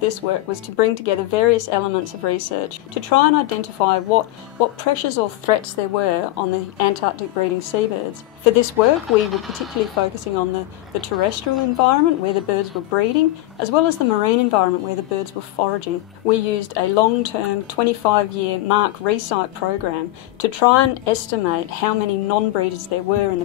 this work was to bring together various elements of research to try and identify what, what pressures or threats there were on the Antarctic breeding seabirds. For this work, we were particularly focusing on the, the terrestrial environment where the birds were breeding, as well as the marine environment where the birds were foraging. We used a long term 25 year mark resight program to try and estimate how many non breeders there were in the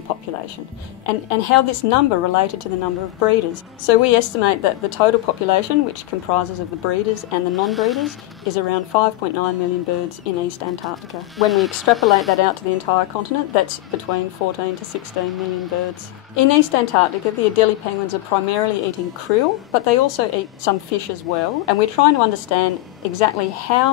population and, and how this number related to the number of breeders. So we estimate that the total population, which comprises of the breeders and the non breeders, is around 5.9 million birds in East Antarctica. When we extrapolate that out to the entire continent, that's between 14 to 16 million birds. In East Antarctica, the Adelie penguins are primarily eating krill, but they also eat some fish as well. And we're trying to understand exactly how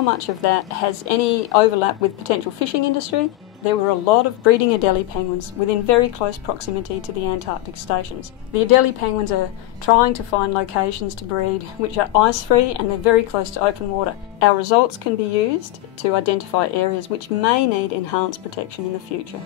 much of that has any overlap with potential fishing industry. There were a lot of breeding Adelie penguins within very close proximity to the Antarctic stations. The Adelie penguins are trying to find locations to breed which are ice free and they're very close to open water. Our results can be used to identify areas which may need enhanced protection in the future.